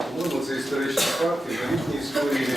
По-моєму, це історичний факт, і в новітній історії,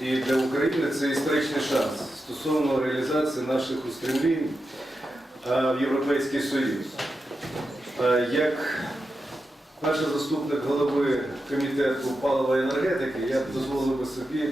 і для України це історичний шанс стосовно реалізації наших устремлінь е, в Європейський Союз. Е, Як перший заступник голови комітету палива і енергетики, я дозволив би собі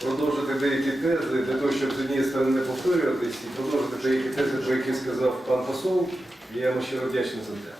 продовжити деякі тези для того, щоб з однієї сторони не повторюватись і продовжити деякі тези, про які сказав пан посол. Я йому щиро вдячний за це.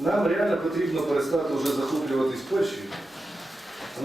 Нам реально потрібно перестати вже захоплюватись Польщею.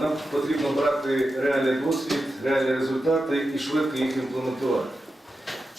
Нам потрібно брати реальний досвід, реальні результати і швидко їх імплементувати.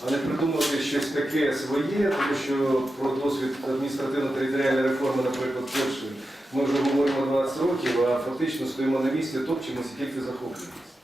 А не придумувати щось таке своє, тому що про досвід адміністративно-територіальної реформи, наприклад, Польщі, ми вже говоримо 20 років, а фактично стоїмо на місці, топчемося тільки захоплюємося.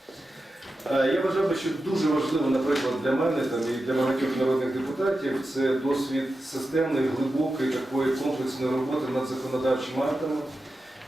Е, Я вважав би, що дуже важливо, наприклад, для мене там, і для багатьох народних депутатів це досвід системної, глибокої такої комплексної роботи над законодавчими актами.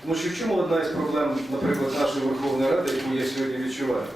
Тому що в чому одна із проблем, наприклад, нашої Верховної Ради, яку я сьогодні відчуваю?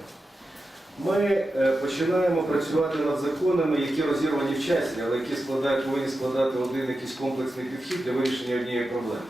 Ми е, починаємо працювати над законами, які розірвані в часі, але які складають, повинні складати один якийсь комплексний підхід для вирішення однієї проблеми.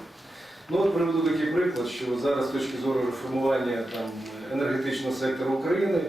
Ну от приведу такий приклад, що зараз з точки зору реформування там, енергетичного сектору України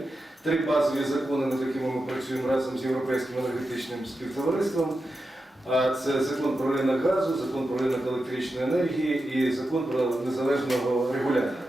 три базові закони, над якими ми працюємо разом з Європейським енергетичним співтовариством. А це закон про ринок газу, закон про ринок електричної енергії і закон про незалежного регулятора.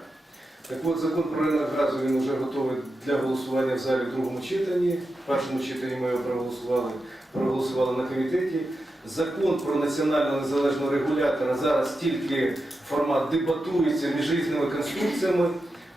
Так от закон про ринок газу він вже готовий для голосування в залі в другому читанні. В першому читанні ми його проголосували, проголосували на комітеті. Закон про національного незалежного регулятора зараз тільки формат дебатується між різними конструкціями,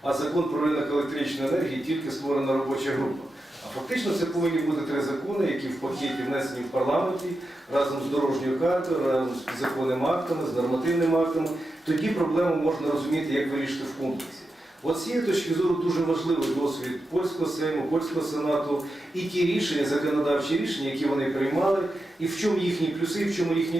а закон про ринок електричної енергії тільки створена робоча група. А фактично це повинні бути три закони, які в пакеті внесені в парламенті разом з дорожньою картою, разом з законними актами, з нормативними актами. Тоді проблему можна розуміти, як вирішити в комплексі. От з цієї точки зору дуже важливий досвід польського Сейму, польського сенату і ті рішення, законодавчі рішення, які вони приймали, і в чому їхні плюси, і в чому їхні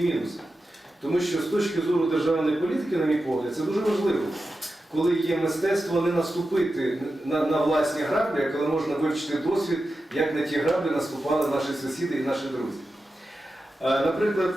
мінуси. Тому що з точки зору державної політики, на мій погляд, це дуже важливо, коли є мистецтво не наступити на, на власні граблі, а коли можна вивчити досвід, як на ті граблі наступали наші сусіди і наші друзі. Е, Наприклад,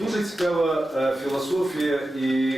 дуже цікава е, філософія і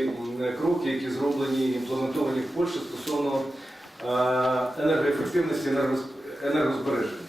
кроки, які зроблені і імплементовані в Польщі стосовно е, енергоефективності енергозбереження.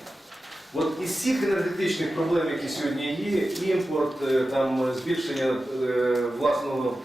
От із всіх енергетичних проблем, які сьогодні є, імпорт, е, там, збільшення е, власного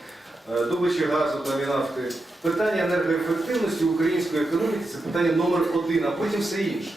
е, добичі газу та нафти, питання енергоефективності української економіки це питання номер один, а потім все інше.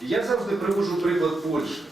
Я завжди привожу приклад Польщі.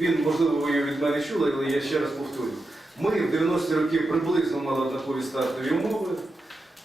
Він, можливо, ви його від мене чули, але я ще раз повторю. Ми в 90-ті роки приблизно мали однакові стартові умови.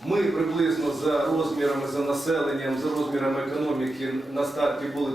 Ми приблизно за розмірами, за населенням, за розмірами економіки на старті були.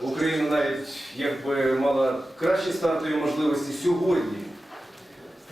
Україна навіть якби мала кращі стартові можливості. Сьогодні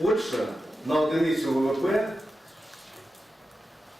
Польща на одиницю ВВП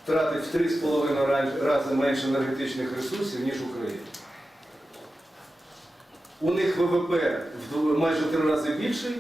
тратить в 3,5 рази менше енергетичних ресурсів, ніж Україна. У них ВВП майже в три рази більший,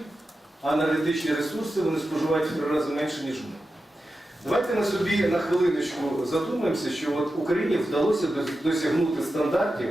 а енергетичні ресурси вони споживають в три рази менше, ніж ми. Давайте ми собі на хвилиночку задумаємося, що от Україні вдалося досягнути стандартів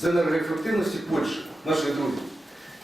з енергоефективності Польщі, нашої друзі.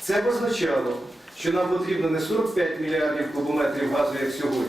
Це означало, що нам потрібно не 45 мільярдів кубометрів газу, як сьогодні,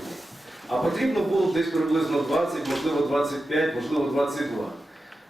а потрібно було десь приблизно 20, можливо 25, можливо 22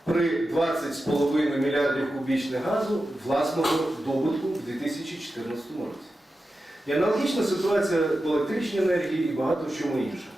при 20,5 мільярдів кубічних газу власного добутку в 2014 році. І аналогічна ситуація по електричній енергії і багато в чому іншому.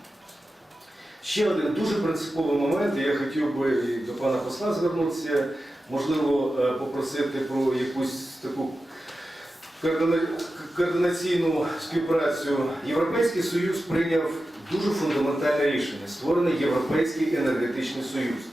Ще один дуже принциповий момент, і я хотів би і до пана посла звернутися, можливо, е, попросити про якусь таку координаційну співпрацю. Європейський Союз прийняв дуже фундаментальне рішення створений Європейський енергетичний союз.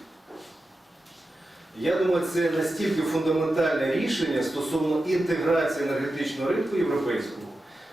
Я думаю, це настільки фундаментальне рішення стосовно інтеграції енергетичного ринку європейського,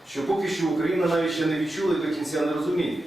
що поки що Україна навіть ще не відчула і до кінця не розуміє.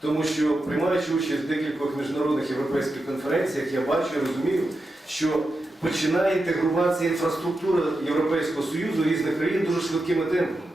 Тому що, приймаючи участь в декількох міжнародних європейських конференціях, я бачу і розумію, що починає інтегруватися інфраструктура Європейського Союзу різних країн дуже швидкими темпами.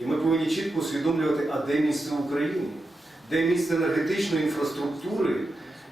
І ми повинні чітко усвідомлювати, а де місце України, де місце енергетичної інфраструктури,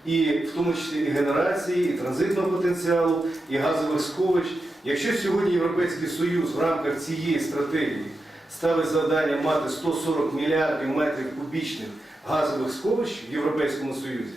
і в тому числі і генерації, і транзитного потенціалу, і газових сховищ. Якщо сьогодні Європейський Союз в рамках цієї стратегії ставить завдання мати 140 мільярдів метрів кубічних газових сховищ в Європейському Союзі,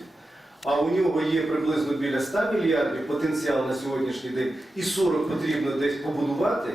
а у нього є приблизно біля 100 мільярдів потенціал на сьогоднішній день, і 40 потрібно десь побудувати,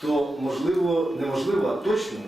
то можливо, неможливо, а точно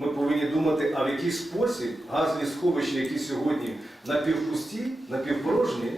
ми повинні думати, а в який спосіб газові сховища, які сьогодні напівпусті, напівпорожні,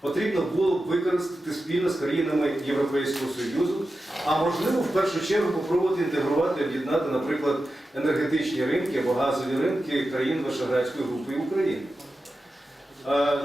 потрібно було б використати спільно з країнами Європейського Союзу, а можливо в першу чергу попробувати інтегрувати, об'єднати, наприклад, енергетичні ринки або газові ринки країн Вишеградської групи України.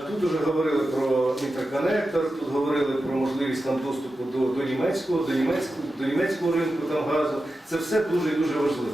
Тут вже говорили про інтерконектор, тут говорили про можливість там доступу до, до німецького, до німецького, до німецького ринку там газу. Це все дуже і дуже важливо.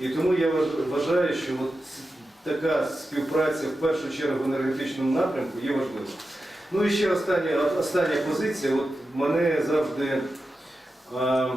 І тому я вважаю, що от така співпраця в першу чергу в енергетичному напрямку є важливою. Ну і ще остання, остання позиція. От мене завжди а,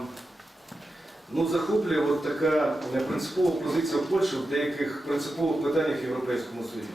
ну, захоплює от така е, принципова позиція Польщі в деяких принципових питаннях Європейському Союзі.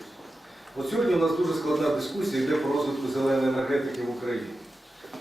От сьогодні у нас дуже складна дискусія йде про розвитку зеленої енергетики в Україні.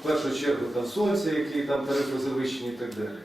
В першу чергу там сонце, які там тарифи завищені і так далі.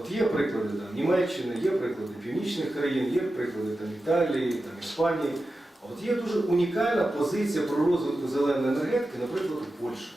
От є приклади там Німеччини, є приклади північних країн, є приклади там Італії, там Іспанії. От є дуже унікальна позиція про розвиток зеленої енергетики, наприклад, у Польщі.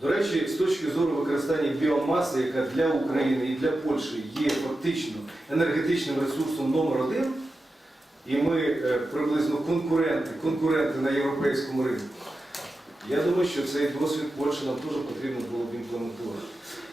До речі, з точки зору використання біомаси, яка для України і для Польщі є фактично енергетичним ресурсом номер один, і ми е, приблизно конкуренти, конкуренти на європейському ринку. Я думаю, що цей досвід Польщі нам теж потрібно було б імплементувати.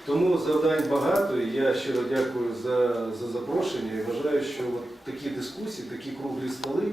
Тому завдань багато, і я щиро дякую за, за запрошення і вважаю, що от такі дискусії, такі круглі столи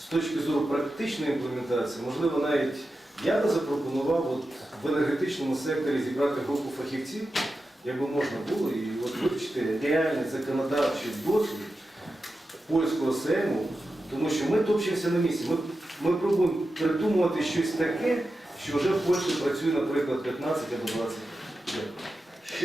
з точки зору практичної імплементації, можливо, навіть я би запропонував от в енергетичному секторі зібрати групу фахівців, якби можна було, і от вивчити реальний законодавчий досвід польського сейму, тому що ми топчемося на місці. Ми, ми пробуємо придумувати щось таке, що вже в Польщі працює, наприклад, 15 або 20 років.